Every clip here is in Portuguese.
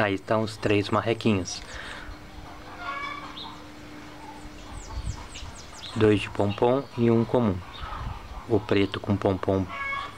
Aí estão os três marrequinhos. Dois de pompom e um comum. O preto com pompom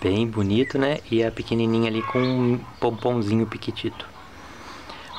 bem bonito, né? E a pequenininha ali com um pomponzinho piquitito.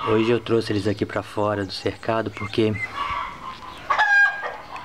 Hoje eu trouxe eles aqui pra fora do cercado porque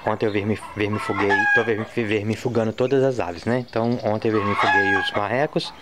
ontem eu vermifuguei, tô vermifugando todas as aves, né? Então ontem eu vermifuguei os marrecos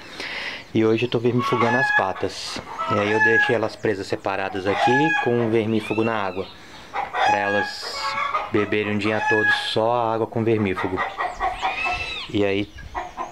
e hoje eu tô vermifugando as patas. E aí eu deixei elas presas separadas aqui com vermífugo na água. Para elas beberem um dia todo só a água com vermífugo. E aí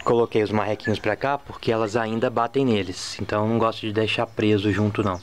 coloquei os marrequinhos para cá porque elas ainda batem neles. Então não gosto de deixar preso junto não.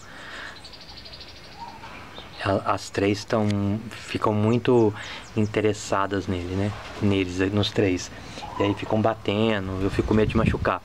As três estão ficam muito interessadas nele, né? Neles, nos três. E aí ficam batendo, eu fico com medo de machucar.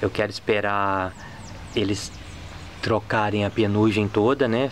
Eu quero esperar eles trocarem a penugem toda, né?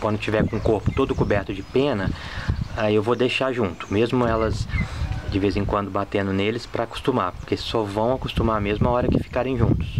Quando tiver com o corpo todo coberto de pena, aí eu vou deixar junto, mesmo elas de vez em quando batendo neles para acostumar, porque só vão acostumar mesmo a hora que ficarem juntos.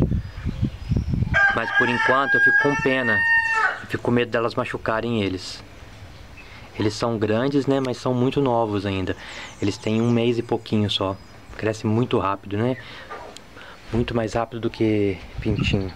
Mas por enquanto eu fico com pena, fico com medo delas machucarem eles. Eles são grandes, né, mas são muito novos ainda. Eles têm um mês e pouquinho só. Cresce muito rápido, né? Muito mais rápido do que pintinho.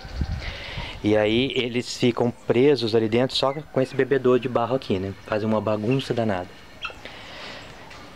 E aí eles ficam presos ali dentro só com esse bebedor de barro aqui, né? Fazem uma bagunça danada.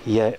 E é,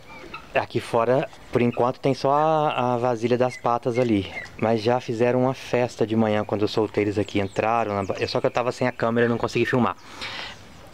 aqui fora, por enquanto, tem só a, a, vasilha das patas ali. Mas já fizeram uma festa de manhã quando eu soltei eles aqui. Entraram, na, só que eu tava sem a câmera e não consegui filmar.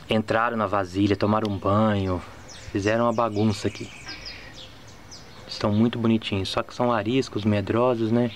Entraram na vasilha, tomaram um banho, fizeram uma bagunça aqui. Estão muito bonitinhos, só que são ariscos, medrosos, né?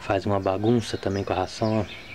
Faz uma bagunça também com a ração, ó.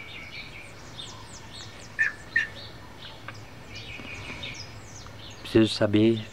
Preciso saber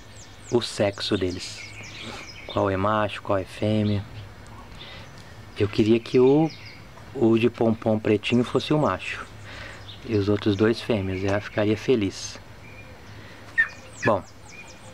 o sexo deles. Qual é macho, qual é fêmea. Eu queria que o, o de pompom pretinho fosse o macho. E os outros dois fêmeas. Eu ficaria feliz. Bom,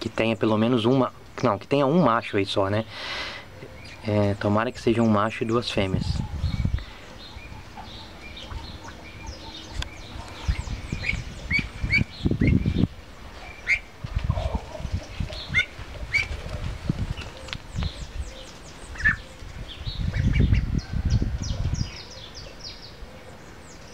que tenha pelo menos uma... Não, que tenha um macho aí só, né? É, tomara que seja um macho e duas fêmeas.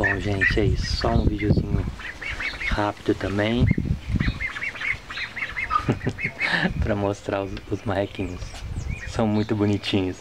Bom, gente, é isso. Só um videozinho rápido também. para mostrar os, os marrequinhos. São muito bonitinhos.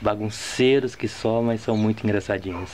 Bagunceiros que só, mas são muito engraçadinhos.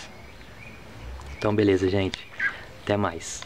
Então beleza, gente. Até mais.